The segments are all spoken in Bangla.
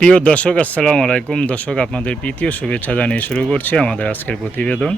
প্রিয় দর্শক আসসালামু আলাইকুম। দর্শক আপনাদের প্রীতীয় শুভেচ্ছা জানিয়ে শুরু করছি আমাদের আজকের প্রতিবেদন।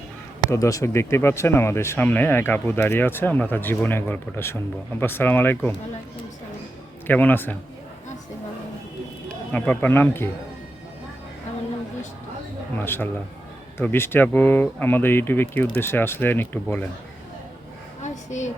তো দর্শক দেখতে পাচ্ছেন আমাদের সামনে এক আপু দাঁড়িয়ে আছে আমরা তার জীবনের গল্পটা শুনব। আপা আসসালামু আলাইকুম। কেমন আছেন? আছি আপা আপনার নাম কি? মাশাল্লাহ তো বৃষ্টি আপু আমাদের ইউটিউবে কি উদ্দেশ্যে আসলেন একটু বলেন।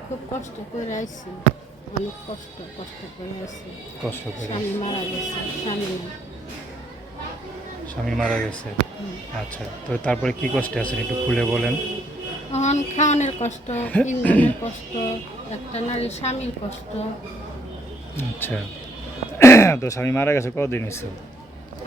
খুব কষ্ট করে আইসি। অনেক কষ্ট কষ্ট করে কষ্ট করে স্বামী মারা গেছে স্বামী। স্বামী মারা গেছে। আচ্ছা তো তারপরে কি কষ্টে আছেন? একটু খুলে বলেন। তখন খাওয়ানোর কষ্ট ইন্ধনের কষ্ট একটা নারী স্বামীর কষ্ট। আচ্ছা তো স্বামী মারা গেছে কদিন হয়েছে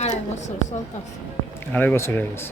আড়াই বছর চলতেছে। আড়াই বছর হয়ে গেছে।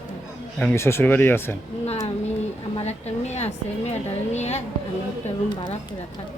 এখন কি শ্বশুর বাড়ি আছেন? না আমি আমার একটা মেয়ে আছে মেয়েটার নিয়ে আমি একটা রুম ভাড়া করে থাকি।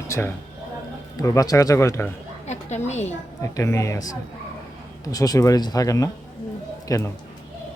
আচ্ছা তো বাচ্চা কাচ্চা কয়টা? একটা মেয়ে। একটা মেয়ে আছে। তো শ্বশুর বাড়িতে থাকেন না? কেন?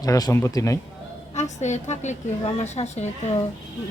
জায়গা সম্পত্তি নাই? আছে থাকলে কি হবে? আমার শাশুড়ি তো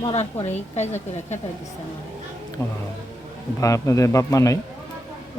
মরার পরেই কাজা করে খেতে দিচ্ছে আমার আপনাদের বাপ মা নাই?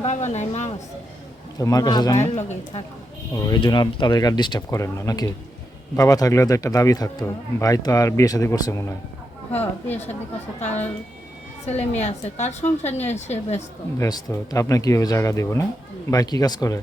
বাবা নাই মা আছে। তো মার কাছে যান ও এই জন্য তাদেরকে আর ডিস্টার্ব করেন না নাকি? বাবা থাকলেও তো একটা দাবি থাকতো ভাই তো আর বিয়ে শাদী করছে মনে হয়। হ্যাঁ বিয়ে শাদি করছে তার ছেলে মেয়ে আছে তার সংসার নিয়ে সে ব্যস্ত। ব্যস্ত তো আপনি কীভাবে জায়গা দেবো না? ভাই কী কাজ করে?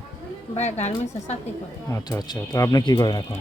ভাই গার্মেন্টসে চাকরি করে। আচ্ছা আচ্ছা। তো আপনি কী করেন এখন?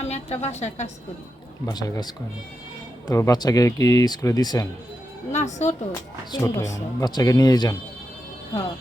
আমি একটা বাসায় কাজ করি। বাসায় কাজ করেন। তো বাচ্চাকে কি স্কুলে দিছেন? না ছোট ছোট বাচ্চাকে নিয়ে যান? হ্যাঁ।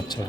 আচ্ছা।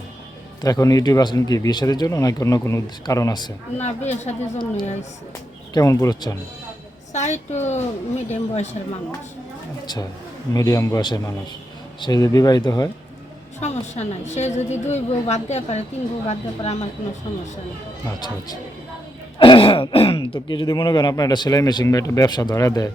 তো এখন ইউটিউব আসলেন কি বিয়ে শাদীর জন্য নাকি অন্য কোনো কারণ আছে? না বিয়ে শাদির জন্যই আইছি। কেমন পড়ছেন চাই তো মিডিয়াম বয়সের মানুষ। আচ্ছা মিডিয়াম বয়সের মানুষ। সে যদি বিবাহিত হয়? সমস্যা নাই। সে যদি দুই বউ বাদ দিতে পারে তিন বউ বাদ দিতে পারে আমার কোনো সমস্যা নেই। আচ্ছা আচ্ছা। তো কেউ যদি মনে করেন আপনার একটা সেলাই মেশিন বা একটা ব্যবসা ধরা দেয়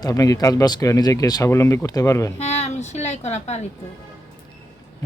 তো আপনি কি কাজ বাজ করে নিজেকে স্বাবলম্বী করতে পারবেন? হ্যাঁ আমি সেলাই করা পারি তো।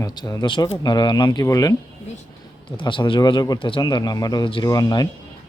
আচ্ছা দর্শক আপনারা নাম কি বললেন? তো তার সাথে যোগাযোগ করতে চান তার নাম্বারটা হচ্ছে zero one nine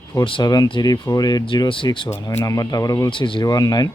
four seven three four eight zero six one. আমি নাম্বারটা আবারও বলছি zero one nine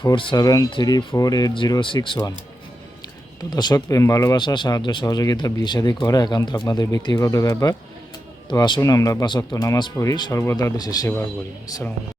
four seven three four eight zero six one. তো দর্শক, প্রেম, ভালোবাসা, সাহায্য, সহযোগিতা, বিয়ে করে একান্ত আপনাদের ব্যক্তিগত ব্যাপার। তো আসুন আমরা বাসক্ত নামাজ পড়ি, সর্বদা দেশের সেবা করি। আসসালামু